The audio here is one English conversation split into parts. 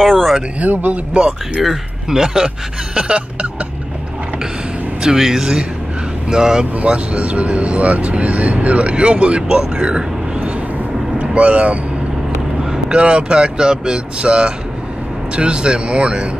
Alrighty, Hillbilly Buck here. Too easy. No, I've been watching this video a lot too easy. He's like, Hillbilly Buck here. But, um, got all packed up. It's, uh, Tuesday morning,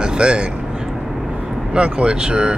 I think. Not quite sure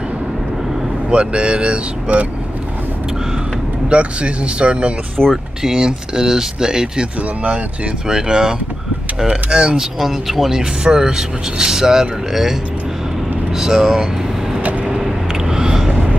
what day it is, but duck season starting on the 14th. It is the 18th or the 19th right now and it ends on the 21st which is Saturday. So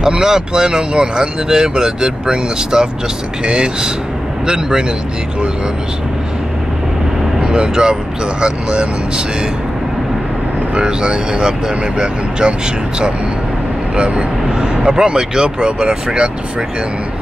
I'm not planning on going hunting today but I did bring the stuff just in case. Didn't bring any decoys I'm just I'm gonna drive up to the hunting land and see if there's anything up there. Maybe I can jump shoot something whatever. I brought my GoPro but I forgot the freaking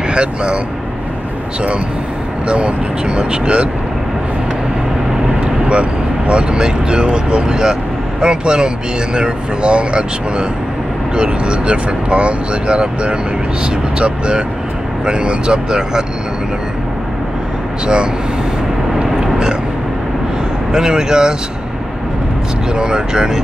head mount. So that won't do too much good but we'll have to make do with what we got. I don't plan on being there for long. I just want to go to the different ponds they got up there, maybe see what's up there, if anyone's up there hunting or whatever. So, yeah. Anyway, guys, let's get on our journey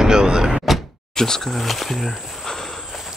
and go there. Just got up here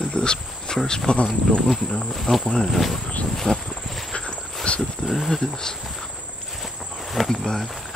at this first pond. Don't know. I want to know if there's. Because if there is, run back.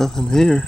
Nothing here.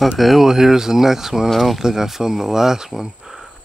Okay, well here's the next one. I don't think I filmed the last one,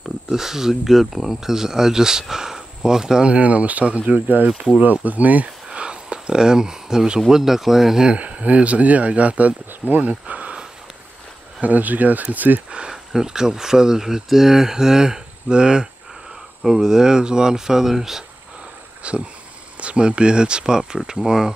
but this is a good one because I just walked down here and I was talking to a guy who pulled up with me, and there was a wood duck laying here. And he said, "Yeah, I got that this morning." And as you guys can see, there's a couple feathers right there, there, there, over there. There's a lot of feathers, so this might be a hit spot for tomorrow.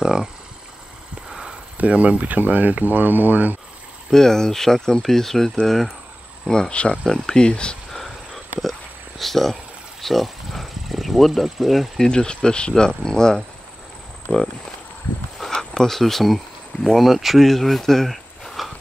So think I might be coming out here tomorrow morning. But yeah, there's a shotgun piece right there. Well, not shotgun piece, but stuff. So, there's wood up there. He just fished it out and left. But, plus there's some walnut trees right there.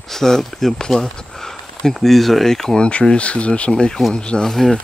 So that'd be a plus. I think these are acorn trees because there's some acorns down here.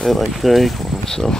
I like their acorns, so.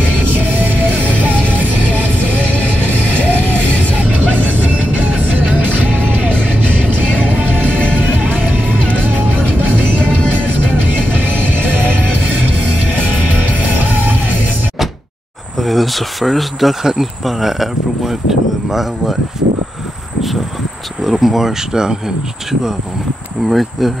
Is the first duck hunting spot I ever went to in my life. So, it's a little marsh down here. There's two of them. One right there,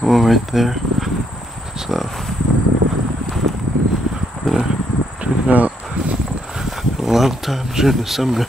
one right there. So, gonna check it out. A lot of times during the summer,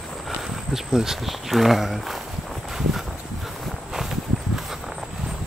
this place is dry.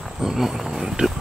I don't know what I want to do.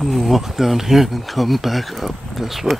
I'm gonna walk down here and then come back up this way.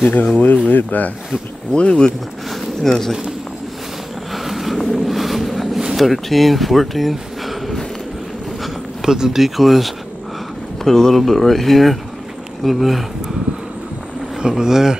Yeah, way, way back. It was way, way back. I think I was like 13, 14. Put the decoys, put a little bit right here, a little bit over there.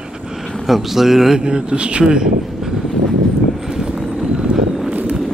I'm laid right here at this tree.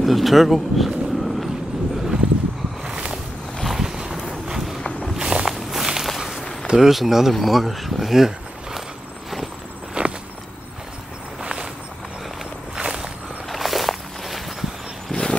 There's turtles. There's another marsh right here.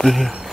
Mm-hmm.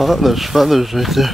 Oh, there's feathers right there.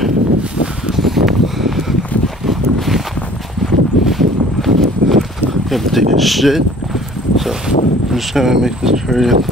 Gotta take shit. So I'm just to make this hurry up.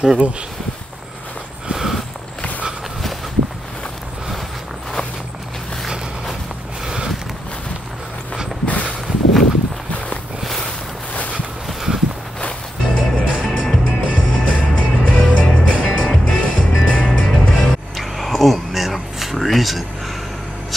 Turtles.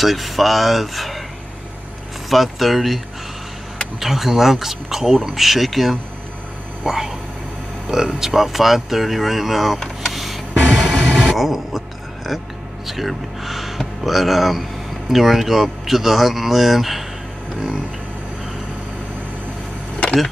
Like 5, 5.30. I'm talking loud because I'm cold, I'm shaking. Wow. But it's about 5.30 right now. Oh, what the heck? It scared me. But, um, we're ready to go up to the hunting land. And, yeah.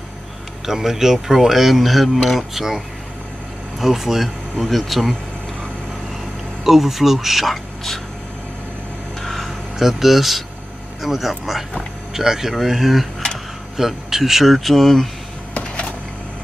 Got my GoPro and head mount, so hopefully we'll get some overflow shots. Got this, and I got my jacket right here. Got two shirts on,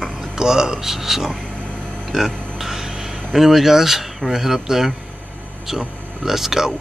and the gloves. So, yeah. Anyway, guys, we're gonna head up there. So, let's go.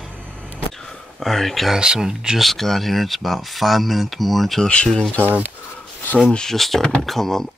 Alright, guys, so we just got here. It's about five minutes more until shooting time. Sun's just starting to come up.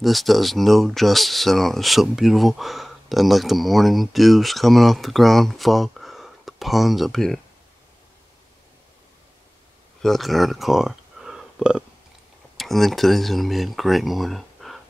This does no justice at all. It's so beautiful. Then like the morning dew's coming off the ground, fog, the ponds up here. I feel like I heard a car. But I think today's gonna be a great morning.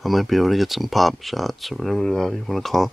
I might be able to get some pop shots or whatever you wanna call it.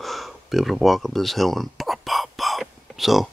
Be able to walk up this hill and pop pop pop. So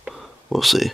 we'll see.